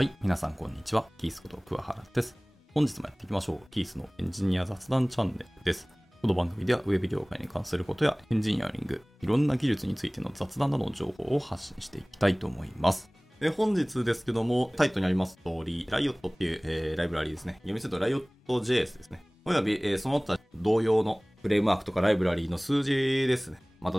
はい、皆さんこんにちは。キースこと桑原です。本日もやっていきましょう。キースのエンジニア雑談チャンネルです。この番組ではウェブ業界に関することやエンジニアリング、いろんな技術についての雑談などの情報を発信していきたいと思います。で本日ですけども、タイトルにあります通り、Riot っていう、えーライブラリですね。厳密に言うと Riot.js ですね。および、えーその他同様のフレームワークとかライブラリーの数字ですね。また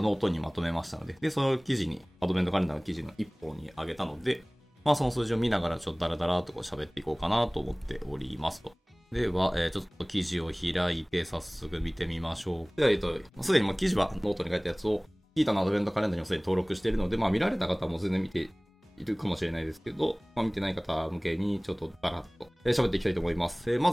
ノートにまとめましたので、で、その記事に、アドベントカレンダーの記事の一本に上げたので、まあその数字を見ながらちょっとダラダラとこう喋っていこうかなと思っておりますと。では、えーちょっと記事を開いて早速見てみましょう。では、えっと、すでにもう記事はノートに書いたやつを、 Qiita のアドベントカレンダーにもすでに登録しているので、まあ見られた方も全然見ているかもしれないですけど、まあ見てない方向けにちょっとダラッと喋っていきたいと思います。えーま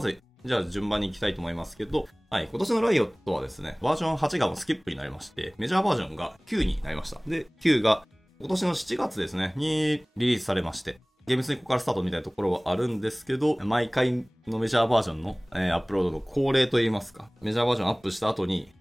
ず、じゃあ順番に行きたいと思いますけど、はい、今年の Riot はですね、バージョン8がスキップになりまして、メジャーバージョンが9になりました。で、9が今年の7月ですね、にリリースされまして、ゲームスにここからスタートみたいなところはあるんですけど、毎回のメジャーバージョンの、えーアップロードの恒例といいますか、メジャーバージョンアップした後に、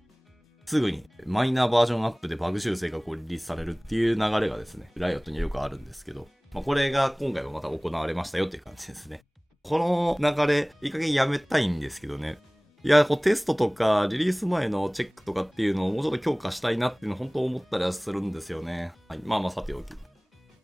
すぐにマイナーバージョンアップでバグ修正がこうリリースされるっていう流れがですね、ライオットによくあるんですけど、まあ、これが今回もまた行われましたよっていう感じですね。この流れ、いい加減やめたいんですけどね。いや、こうテストとかリリース前のチェックとかっていうのをもうちょっと強化したいなっていうのを本当思ったりはするんですよね。はい。まあまあさておき。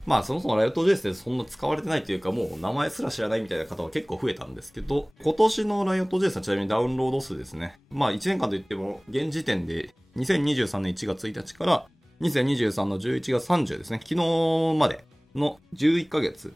まあそもそも Riot.js ってそんな使われてないというかもう名前すら知らないみたいな方は結構増えたんですけど、今年の Riot.js はちなみにダウンロード数ですね。まあ1年間といっても現時点で2023年1月1日から2023の11月30ですね。昨日までの11ヶ月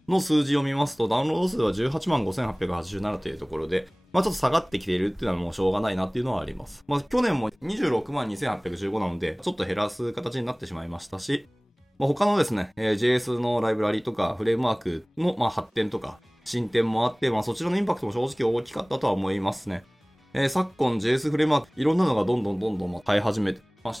の数字を見ますと、ダウンロード数は18万5887というところで、まあちょっと下がってきているっていうのはもうしょうがないなっていうのはあります。まあ去年も26万2815なので、ちょっと減らす形になってしまいましたし、まあ、他のですね、えー JS のライブラリとかフレームワークの、ま、発展とか進展もあって、まあ、そちらのインパクトも正直大きかったとは思いますね。えー昨今 JS フレームワーク、いろんなのがどんどんどんどん変え始めてまし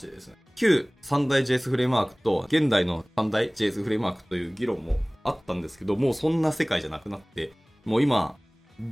てですね、旧三大 JS フレームワークと現代の三大 JS フレームワークという議論もあったんですけど、もうそんな世界じゃなくなって、もう今、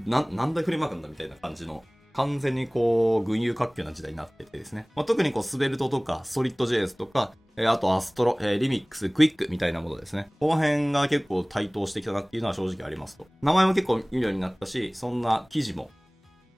な何大フレームワークなんだみたいな感じの完全にこう、群雄割拠な時代になっててですね。まあ、特にこう、 Svelte とか、 Solid JS とか、えーあと Astro、えー Remix、クイックみたいなものですね。この辺が結構台頭してきたなっていうのは正直ありますと。名前も結構見るようになったし、そんな記事も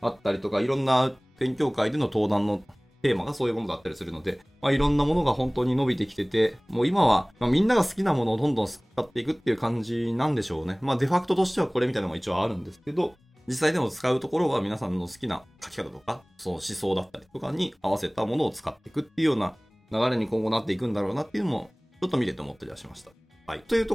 あったりとか、いろんな勉強会での登壇のテーマがそういうものだったりするので、まあ、いろんなものが本当に伸びてきてて、もう今は、まあ、みんなが好きなものをどんどん使っていくっていう感じなんでしょうね。まあデファクトとしてはこれみたいなのが一応あるんですけど、実際でも使うところは皆さんの好きな書き方とか、その思想だったりとかに合わせたものを使っていくっていうような流れに今後なっていくんだろうなっていうのも、ちょっと見てて思ったりはしました。はい。というと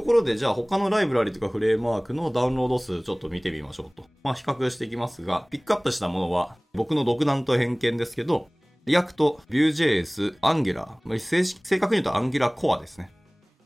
ころで、じゃあ他のライブラリとかフレームワークのダウンロード数ちょっと見てみましょうと。まあ比較していきますが、ピックアップしたものは僕の独断と偏見ですけど、React、Vue.js、Angular、まあ正式正確に言うと Angular Core ですね。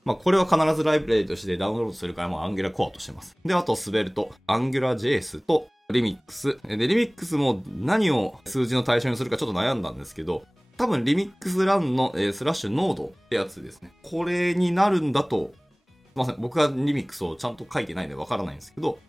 まあ、これは必ずライブラリとしてダウンロードするから、もう Angular Core としてます。で、あと、 Svelte、AngularJS と Remix。で、Remix も何を数字の対象にするかちょっと悩んだんですけど、多分 Remix run の、えースラッシュ node ってやつですね。これになるんだと、すいません。僕は Remix をちゃんと書いてないんでわからないんですけど、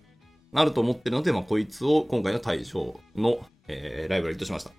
なると思ってるので、まあ、こいつを今回の対象の、えーライブラリとしました。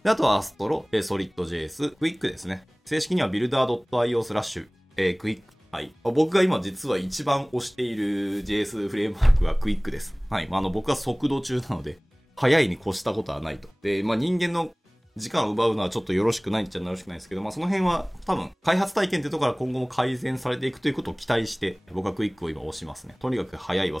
で、あとは Astro、えー SolidJS、Quick ですね。正式には builder.io スラッシュ、えー Quick。はい。僕が今実は一番推している JS フレームワークは Quick です。はい。まあ、あの、僕は速度中なので、早いに越したことはないと。で、まあ、人間の時間を奪うのはちょっとよろしくないっちゃよろしくないですけど、まあ、その辺は多分、開発体験ってところから今後も改善されていくということを期待して、僕はクイックを今押しますね。とにかく早いは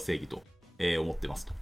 正義と、えー思ってますと。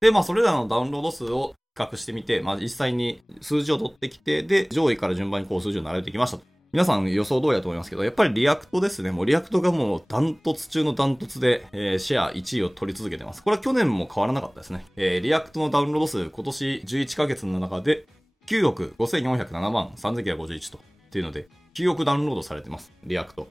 で、まあ、それらのダウンロード数を比較してみて、まあ、実際に数字を取ってきて、で、上位から順番にこう数字を並べてきましたと。皆さん予想通りだと思いますけど、やっぱり React ですね。もう React がもうダントツ中のダントツで、えーシェア1位を取り続けてます。これは去年も変わらなかったですね。えー React のダウンロード数、今年11ヶ月の中で9億5407万3951と。っていうので、9億ダウンロードされてます。 React。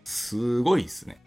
すごいですね。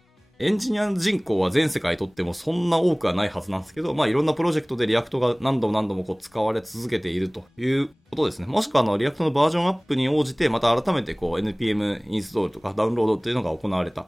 エンジニア人口は全世界とってもそんな多くはないはずなんですけど、まあいろんなプロジェクトで React が何度も何度もこう使われ続けているということですね。もしくはあの React のバージョンアップに応じて、また改めてこう NPM インストールとかダウンロードっていうのが行われた。っ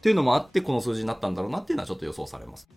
ていうのもあって、この数字になったんだろうなっていうのはちょっと予想されます。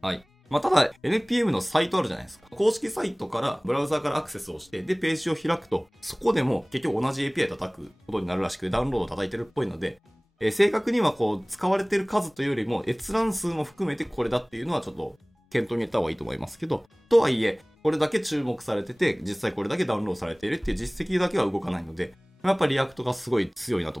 はい。まあ、ただ、NPM のサイトあるじゃないですか。公式サイトから、ブラウザーからアクセスをして、で、ページを開くと、そこでも結局同じ API 叩くことになるらしく、ダウンロード叩いてるっぽいので、えー、正確にはこう、使われている数というよりも、閲覧数も含めてこれだっていうのはちょっと、検討に入れた方がいいと思いますけど、とはいえ、これだけ注目されてて、実際これだけダウンロードされているっていう実績だけは動かないので、やっぱり React がすごい強いなと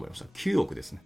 思いました。9億ですね。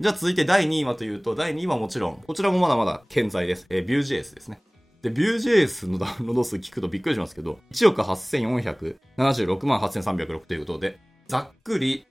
じゃあ続いて第2位はというと、第2位はもちろん、こちらもまだまだ健在です。えー、Vue.js ですね。で、Vue.js のダウンロード数聞くとびっくりしますけど、1億8476万8306ということで、ざっくり、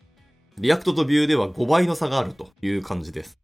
React と Vue では5倍の差があるという感じです。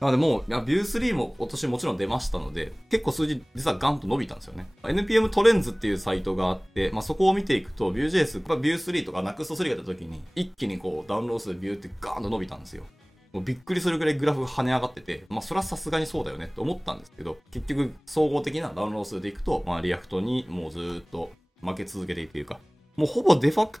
なのでもう、Vue3 も今年もちろん出ましたので、結構数字実はガンと伸びたんですよね。NPM トレンズっていうサイトがあって、まあ、そこを見ていくと、Vue.js、まあ、Vue3 とか Nuxt3 が出た時に、一気にこうダウンロード数で Vue ってガーンと伸びたんですよ。もうびっくりするぐらいグラフが跳ね上がってて、まあそれはさすがにそうだよねって思ったんですけど、結局総合的なダウンロード数でいくと、まあ React にもうずっと負け続けていくというか、もうほぼデファク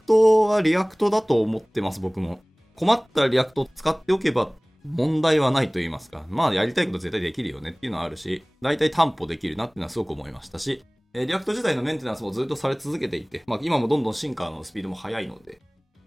トは React だと思ってます、僕も。困ったら React を使っておけば問題はないと言いますか。まあやりたいこと絶対できるよねっていうのはあるし、大体担保できるなっていうのはすごく思いましたし、え React 自体のメンテナンスもずっとされ続けていて、まあ今もどんどん進化のスピードも速いので、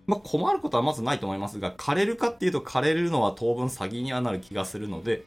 まあ、困ることはまずないと思いますが、枯れるかっていうと枯れるのは当分先にはなる気がするので、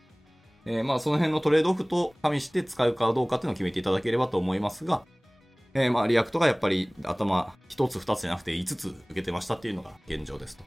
えー、まあその辺のトレードオフと加味して使うかどうかっていうのを決めていただければと思いますが、えー、まあ React がやっぱり頭1つ2つじゃなくて5つ抜けてましたっていうのが現状ですと。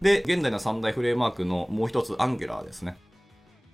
で、現在の3大フレームワークのもう1つ、 Angular ですね。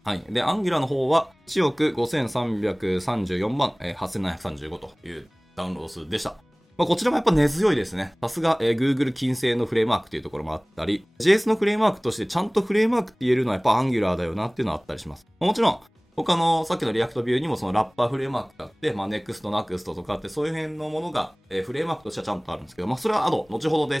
はい。で、 Angular の方は1億5334万、えー、8735というダウンロード数でした。まあ、こちらもやっぱ根強いですね。さすが、えー、Google 金星のフレームワークというところもあったり、JS のフレームワークとしてちゃんとフレームワークって言えるのはやっぱ Angular だよなっていうのはあったりします。まあ、もちろん、他のさっきの React、Vue にもそのラッパーフレームワークがあって、まあ、 Next、Nuxt とかってそういう辺のものが、えー、フレームワークとしてはちゃんとあるんですけど、まあ、それは後、後ほどで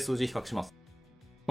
数字比較します。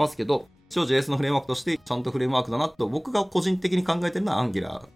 ますけど、一応 JS のフレームワークとしてちゃんとフレームワークだなと僕が個人的に考えてるのは Angular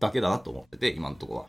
だけだなと思ってて、今のところは。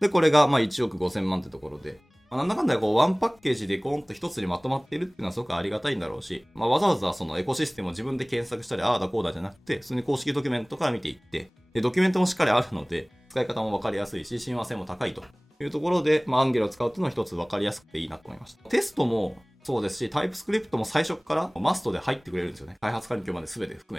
で、これがまあ1億5000万ってところで、まあ、なんだかんだこうワンパッケージでコーンと一つにまとまっているっていうのはすごくありがたいんだろうし、まあ、わざわざそのエコシステムを自分で検索したり、ああだこうだじゃなくて、普通に公式ドキュメントから見ていって、で、ドキュメントもしっかりあるので、使い方もわかりやすいし、親和性も高いというところで、まあ、アンゲルを使うっていうのは一つわかりやすくていいなと思いました。テストもそうですし、タイプスクリプトも最初からマストで入ってくれるんですよね。開発環境まで全て含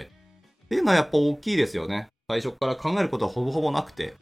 めて。っていうのはやっぱ大きいですよね。最初から考えることはほぼほぼなくて、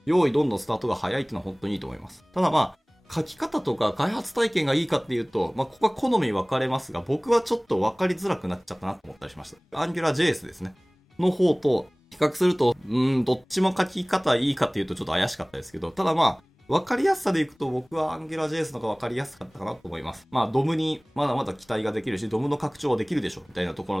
用意どんどんスタートが早いっていうのは本当にいいと思います。ただまあ、書き方とか開発体験がいいかっていうと、まあ、ここは好み分かれますが、僕はちょっと分かりづらくなっちゃったなと思ったりしました。AngularJS ですね。の方と比較すると、うん、どっちも書き方いいかっていうとちょっと怪しかったですけど、ただまあ、分かりやすさでいくと僕は AngularJS の方が分かりやすかったかなと思います。まあ、ドムにまだまだ期待ができるし、ドムの拡張はできるでしょみたいなところ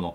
の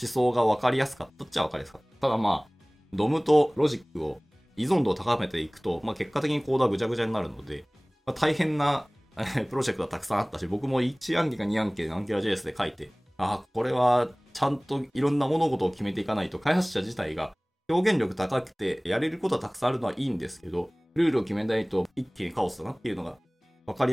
思想が分かりやすかったっちゃ分かりやすかった。ただまあ、ドムとロジックを依存度を高めていくと、まあ、結果的にコードはぐちゃぐちゃになるので、まあ、大変な プロジェクトはたくさんあったし、僕も1案件か2案件、アンキュラ JS で書いて、ああ、これはちゃんといろんな物事を決めていかないと、開発者自体が表現力高くて、やれることはたくさんあるのはいいんですけど、ルールを決めないと一気にカオスだなっていうのが分かり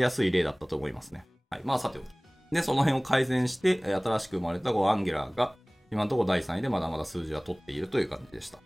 やすい例だったと思いますね。はい。まあ、さておき。で、その辺を改善して、新しく生まれた後 Angular が、今のところ第3位でまだまだ数字は取っているという感じでした。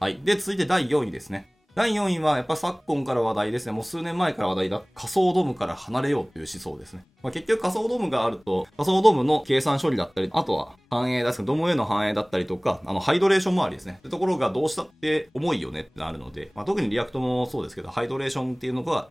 はい。で、続いて第4位ですね。第4位はやっぱ昨今から話題ですね。もう数年前から話題だ。仮想 DOM から離れようという思想ですね。まあ、結局仮想 DOM があると、仮想 DOM の計算処理だったり、あとは反映です DOM への反映だったりとか、あの、ハイドレーション周りですね。ってところがどうしたって重いよねってなるので、まあ、特に React もそうですけど、ハイドレーションっていうのが、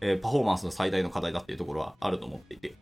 えー、パフォーマンスの最大の課題だっていうところはあると思っていて。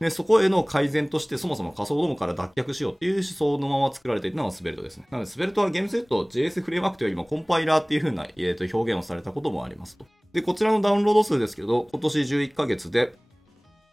で、そこへの改善として、そもそも仮想 DOM から脱却しようっていう思想のまま作られているのが Svelte ですね。なので、 Svelte はゲームセット JS フレームワークというよりもコンパイラーっていう風な、えー、と表現をされたこともありますと。で、こちらのダウンロード数ですけど、今年11ヶ月で、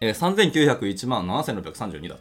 えー、3901万7632だ。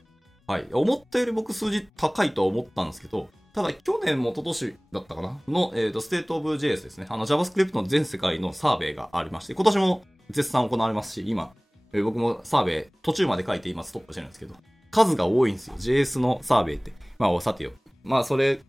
はい。思ったより僕数字高いとは思ったんですけど、ただ去年も一昨年だったかな？の、えーと、 State of JS ですね。あの JavaScript の全世界のサーベイがありまして、今年も絶賛行われますし、今、え僕もサーベイ途中まで書いて今ストップしてるんですけど、数が多いんですよ。JS のサーベイって。まあ、さてよ。まあ、それ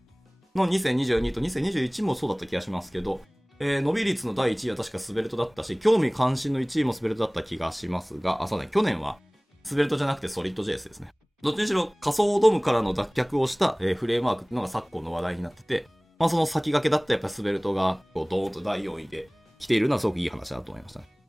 の2022と2021もそうだった気がしますけど、えー、伸び率の第1位は確かスベルトだったし、興味関心の1位もスベルトだった気がしますが、あ、そうね、去年はスベルトじゃなくてソリッド JS ですね。どっちにしろ仮想ドムからの脱却をした、えー、フレームワークっていうのが昨今の話題になってて、まあその先駆けだったやっぱスベルトがこうドーンと第4位で来ているのはすごくいい話だと思いましたね。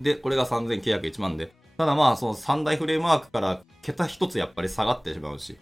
で、これが3901万で、ただまあ、その三大フレームワークから桁一つやっぱり下がってしまうし、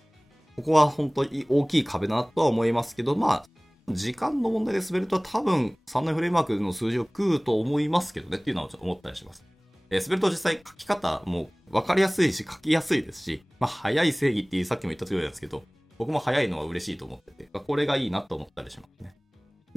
ここは本当に大きい壁だなとは思いますけど、まあ、時間の問題で滑ると多分3年フレームワークの数字を食うと思いますけどねっていうのはちょっと思ったりします。えー、滑ると実際書き方も分かりやすいし書きやすいですし、まあ、早い正義ってさっきも言った通りなんですけど、僕も早いのは嬉しいと思ってて、これがいいなと思ったりしますね。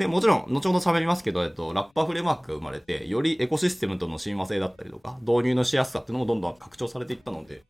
で、もちろん、後ほど喋りますけど、えっと、ラッパーフレームワークが生まれて、よりエコシステムとの親和性だったりとか、導入のしやすさっていうのもどんどん拡張されていったので、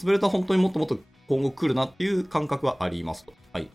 滑ると本当にもっともっと今後来るなっていう感覚はありますと。はい。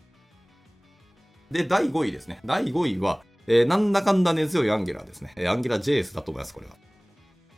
で、第5位ですね。第5位は、えー、なんだかんだ根強いアンゲラーですね。えー、アンゲラ JS だと思います、これは。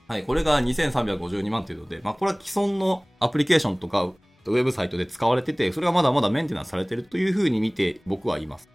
はい、これが2352万というので、まあ、これは既存のアプリケーションとか、ウェブサイトで使われてて、それがまだまだメンテナンスされてるというふうに見て僕はいます。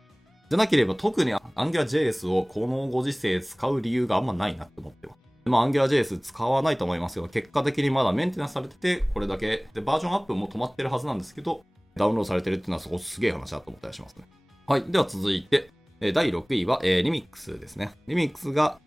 じゃなければ特に AngularJS をこのご時世使う理由があんまないなって思ってます。まあ、AngularJS 使わないと思いますけど、結果的にまだメンテナンスされてて、これだけ、で、バージョンアップも止まってるはずなんですけど、ダウンロードされてるっていうのはそこすげえ話だと思ったりしますね。はい。では続いて、第6位は、えー、リミックスですね。リミックスが、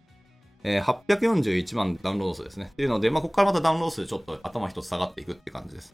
えー、841万ダウンロード数ですね。っていうので、まあ、ここからまたダウンロード数ちょっと頭一つ下がっていくって感じです。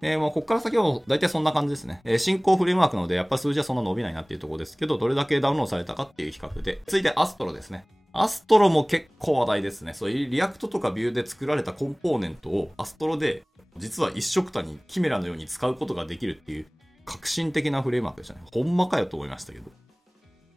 えー、もうここから先は大体そんな感じですね。えー、進行フレームワークなので、やっぱ数字はそんな伸びないなっていうところですけど、どれだけダウンロードされたかっていう比較で。続いてアストロですね。Astro も結構話題ですね。そういう React とか Vue で作られたコンポーネントを Astro で実は一緒くたにキメラのように使うことができるっていう革新的なフレームワークでしたね。ほんまかよと思いましたけど。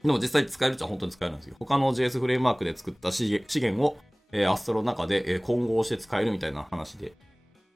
でも実際使えるっちゃ本当に使えるんですよ。他の JS フレームワークで作った資源を、えー、 Astro の中で、えー、混合して使えるみたいな話で、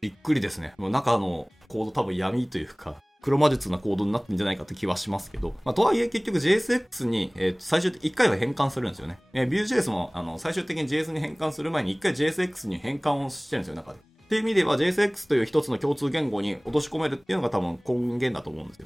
びっくりですね。もう中のコード多分闇というか、黒魔術なコードになってんじゃないかって気はしますけど、まあ、とはいえ結局 JSX に、えー、最終的に1回は変換するんですよね。えー、Vue.js もあの最終的に JS に変換する前に1回 JSX に変換をしてるんですよ、中で。っていう意味では JSX という一つの共通言語に落とし込めるっていうのが多分根源だと思うんですよ。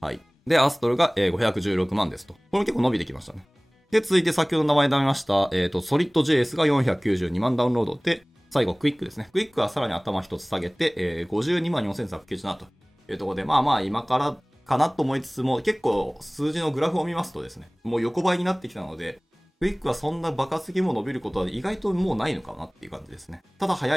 はい。で、アストルが、えー、516万ですと。これも結構伸びてきましたね。で、続いて先ほど名前出ました、えっ、ー、と、ソリッド JS が492万ダウンロードで、最後、クイックですね。クイックはさらに頭一つ下げて、えー、52万4197というところで、まあまあ今からかなと思いつつも、結構数字のグラフを見ますとですね、もう横ばいになってきたので、クイックはそんな爆発的にも伸びることは意外ともうないのかなっていう感じですね。ただ早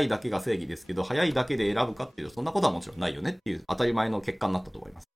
いだけが正義ですけど、早いだけで選ぶかっていうと、そんなことはもちろんないよねっていう当たり前の結果になったと思います。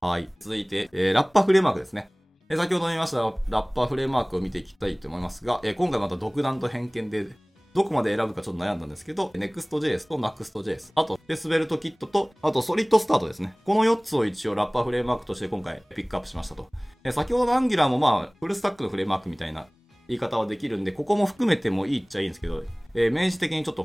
はい。続いて、えー、ラッパーフレームワークですね。えー、先ほど言いましたラッパーフレームワークを見ていきたいと思いますが、えー、今回また独断と偏見でどこまで選ぶかちょっと悩んだんですけど、Next.js と Nuxt.js、あと、で SvelteKit と、あと、 SolidStart ですね。この4つを一応ラッパーフレームワークとして今回ピックアップしましたと。先ほどの Angular もまあ、フルスタックのフレームワークみたいな言い方はできるんで、ここも含めてもいいっちゃいいんですけど、えー、明示的にちょっと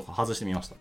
外してみました。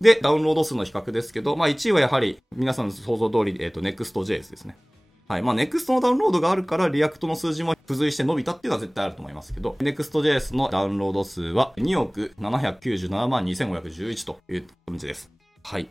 で、ダウンロード数の比較ですけど、まあ1位はやはり皆さんの想像通り、えっ、ー、と、Next.js ですね。はい。まあ、Next のダウンロードがあるから、 React の数字も付随して伸びたっていうのは絶対あると思いますけど、Next.js のダウンロード数は2億797万2511という感じです。はい。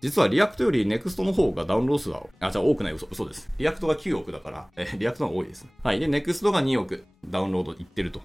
実は React より NEXT の方がダウンロード数は、あ、じゃあ多くない嘘、嘘です。 React が9億だから、え React の方が多いです。はい。で、NEXT が2億ダウンロードいってると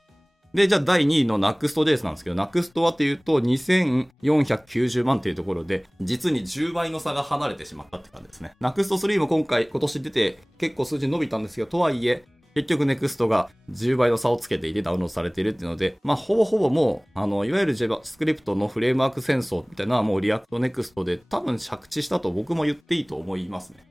で、じゃあ第2位の Next.js なんですけど、Next はというと2490万というところで、実に10倍の差が離れてしまったって感じですね。Next3 も今回、今年出て結構数字伸びたんですけど、とはいえ、結局 NEXT が10倍の差をつけていてダウンロードされているっていうので、まあ、ほぼほぼもう、あの、いわゆる JavaScript のフレームワーク戦争みたいなのはもう React Next で多分着地したと僕も言っていいと思いますね。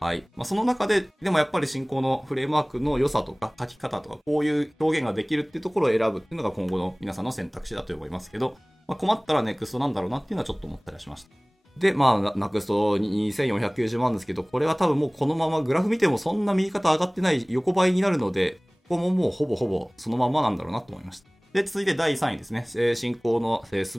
はい。まあ、その中で、でもやっぱり進行のフレームワークの良さとか書き方とか、こういう表現ができるっていうところを選ぶっていうのが今後の皆さんの選択肢だと思いますけど、まあ、困ったら NEXT なんだろうなっていうのはちょっと思ったりはしました。で、まあ、NEXT2490 万ですけど、これは多分もうこのままグラフ見てもそんな右肩上がってない横ばいになるので、ここももうほぼほぼそのままなんだろうなと思いました。で、続いて第3位ですね。進行の、ス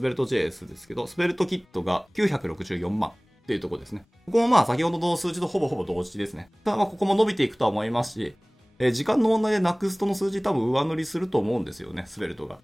ベルト JS ですけど、スベルトキットが964万。っていうとこですね。ここもまあ先ほどの数字とほぼほぼ同時ですね。ただまあここも伸びていくとは思いますし、えー、時間の問題でナクストの数字多分上塗りすると思うんですよね、スベルトが。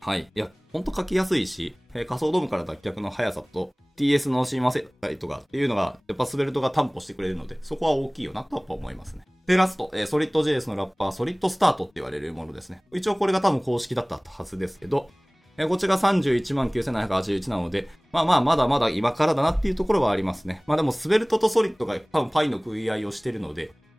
はい。いや、ほんと書きやすいし、えー、仮想ドームから脱却の速さと TS の親和性とかっていうのが、やっぱスベルトが担保してくれるので、そこは大きいよなとは思いますね。で、ラスト、えー、ソリッド JS のラッパー、ソリッドスタートって言われるものですね。一応これが多分公式だったはずですけど、えこちら31万9781なので、まあまあ、まだまだ今からだなっていうところはありますね。まあでも、スベルトとソリッドが多分パイの食い合いをしてるので、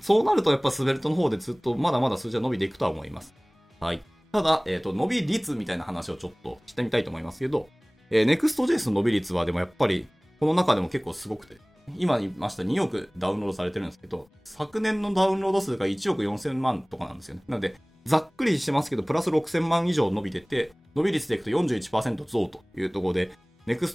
そうなるとやっぱスベルトの方でずっとまだまだ数字は伸びていくとは思います。はい。ただ、えっ、ー、と、伸び率みたいな話をちょっとしてみたいと思いますけど、えー、Next.js の伸び率はでもやっぱり、この中でも結構すごくて、今言いました2億ダウンロードされてるんですけど、昨年のダウンロード数が1億4000万とかなんですよね。なので、ざっくりしてますけど、プラス6000万以上伸びてて、伸び率でいくと41%増というところで、ネクス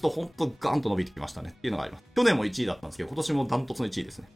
トほんとガンと伸びてきましたねっていうのがあります。去年も1位だったんですけど、今年もダントツの1位ですね。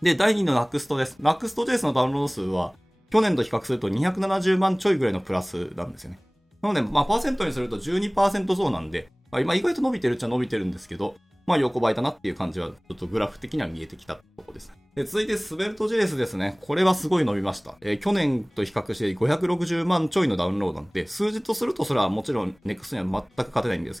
で、第2の NUXT です。NUXT.js のダウンロード数は、去年と比較すると270万ちょいぐらいのプラスなんですよね。なので、まあ、パーセントにすると12%増なんで、まあ、今意外と伸びてるっちゃ伸びてるんですけど、まあ、横ばいだなっていう感じは、ちょっとグラフ的には見えてきたところです。で続いて、スベルト JS ですね。これはすごい伸びました。えー、去年と比較して560万ちょいのダウンロードなんで、数字とするとそれはもちろん NEXT には全く勝てないんです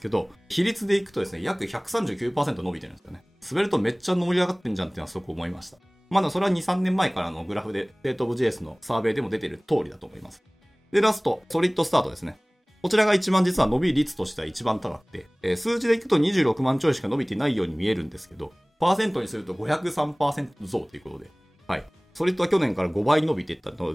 けど、比率でいくとですね、約139%伸びてるんですよね。スベルトめっちゃ盛り上がってんじゃんっていうのはすごく思いました。まだそれは2、3年前からのグラフで、 State of JS のサーベイでも出てる通りだと思います。で、ラスト、 SolidStart ですね。こちらが一番実は伸び率としては一番高くて、えー、数字でいくと26万ちょいしか伸びてないように見えるんですけど、パーセントにすると503%増ということで、はい。 Solid は去年から5倍伸びていったの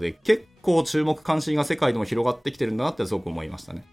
で、結構注目関心が世界でも広がってきてるんだなってすごく思いましたね。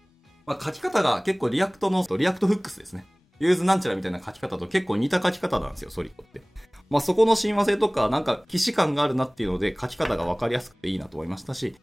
まあ、書き方が結構 React の、 React Hooks ですね。use なんちゃらみたいな書き方と結構似た書き方なんですよ、 Solid って。まあ、そこの親和性とか、なんか、既視感があるなっていうので、書き方が分かりやすくていいなと思いましたし、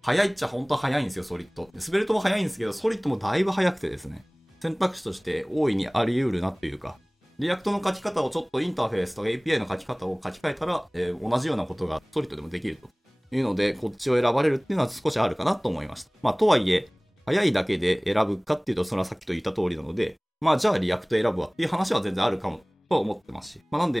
早いっちゃ本当は早いんですよ、 Solid。Svelte も早いんですけど、 Solid もだいぶ早くてですね、選択肢として大いにあり得るなっていうか、 React の書き方をちょっとインターフェースとか API の書き方を書き換えたら、えー、同じようなことが Solid でもできるというので、こっちを選ばれるっていうのは少しあるかなと思いました。まあ、とはいえ、早いだけで選ぶかっていうと、それはさっきと言った通りなので、まあ、じゃあ React 選ぶわっていう話は全然あるかもとは思ってますし。まあ、なんで、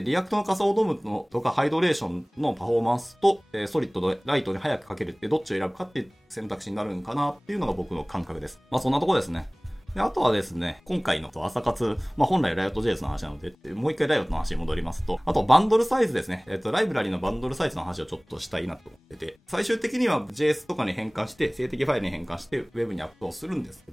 React の仮想 DOM のとかハイドレーションのパフォーマンスと、えー、 Solid とライトに早くかけるってどっちを選ぶかっていう選択肢になるんかなっていうのが僕の感覚です。まあ、そんなとこですね。であとはですね、今回の朝活、まあ、本来ライオット JS の話なので、もう一回 Riot の話に戻りますと、あとバンドルサイズですね。えっ、と、ライブラリのバンドルサイズの話をちょっとしたいなと思ってて、最終的には JS とかに変換して、静的ファイルに変換して、Web にアップをするんですけ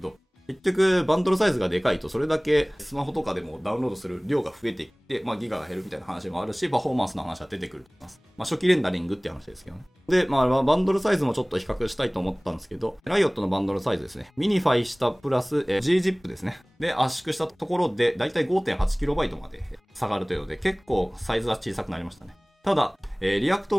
ど、結局、バンドルサイズがでかいと、それだけスマホとかでもダウンロードする量が増えていって、まあ、ギガが減るみたいな話もあるし、パフォーマンスの話は出てくると思います。まあ、初期レンダリングって話ですけどね。で、まあ、バンドルサイズもちょっと比較したいと思ったんですけど、 Riot のバンドルサイズですね。 minify したプラス、えー、GZIP ですね。で、圧縮したところで、だいたい 5.8KB まで下がるというので、結構サイズは小さくなりましたね。ただ、えー、 React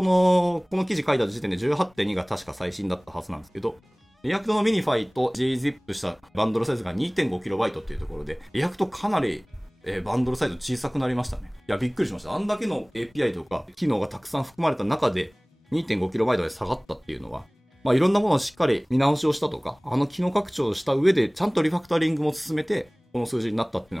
のこの記事書いた時点で18.2が確か最新だったはずなんですけど、React の minify と gzip したバンドルサイズが 2.5KB っていうところで、 React かなりえ、バンドルサイズ小さくなりましたね。いや、びっくりしました。あんだけの API とか機能がたくさん含まれた中で 2.5KB で下がったっていうのは、まあ、いろんなものをしっかり見直しをしたとか、あの機能拡張をした上で、ちゃんとリファクタリングも進めて、この数字になったっていう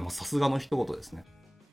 のは、さすがの一言ですね。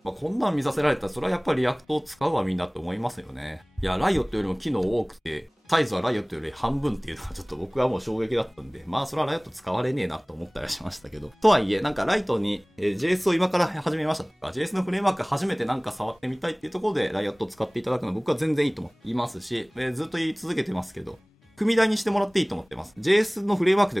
まあ、こんなん見させられたら、それはやっぱり React を使うわみんなって思いますよね。いや、 Riot よりも機能多くて、サイズは Riot より半分っていうのはちょっと僕はもう衝撃だったんで、まあそれは Riot 使われねえなと思ったりしましたけど。とはいえ、なんかライトに、え JS を今から始めましたとか、JS のフレームワーク初めてなんか触ってみたいっていうところで Riot を使っていただくのは僕は全然いいと思いますし、えずっと言い続けてますけど、踏み台にしてもらっていいと思ってます。JS のフレームワークで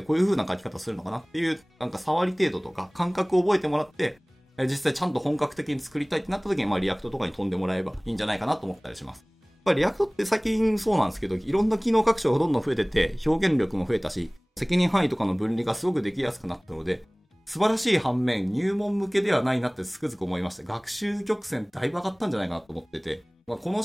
こういう風な書き方するのかなっていう、なんか触り程度とか感覚を覚えてもらって、実際ちゃんと本格的に作りたいってなった時に、まあ React とかに飛んでもらえばいいんじゃないかなと思ったりします。ぱり React って最近そうなんですけど、いろんな機能拡張がどんどん増えてて、表現力も増えたし、責任範囲とかの分離がすごくできやすくなったので、素晴らしい反面、入門向けではないなってつくづく思いました。学習曲線だいぶ上がったんじゃないかなと思ってて、まあ、この思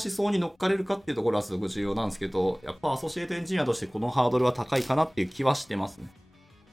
想に乗っかれるかっていうところはすごく重要なんですけど、やっぱアソシエイトエンジニアとしてこのハードルは高いかなっていう気はしてますね。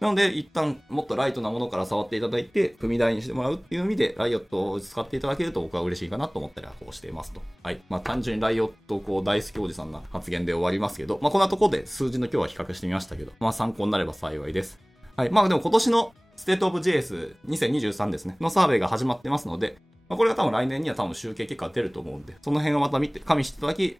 なので、一旦もっとライトなものから触っていただいて、踏み台にしてもらうっていう意味で、 Riot を使っていただけると僕は嬉しいかなと思ったりはこうしていますと。はい。まあ単純に Riot こう大好きおじさんな発言で終わりますけど、まあこんなところで数字の今日は比較してみましたけど、まあ参考になれば幸いです。はい。まあでも今年のステートオブ JS2023 ですね、のサーベイが始まってますので、まあ、これは多分来年には多分集計結果が出ると思うんで、その辺をまた見て、加味していただき、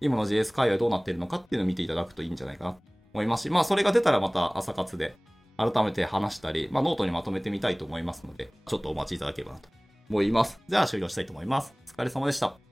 今の JS 界隈どうなっているのかっていうのを見ていただくといいんじゃないかなと思いますし、まあそれが出たらまた朝活で改めて話したり、まあ、ノートにまとめてみたいと思いますので、ちょっとお待ちいただければなと思います。じゃあ終了したいと思います。お疲れ様でした。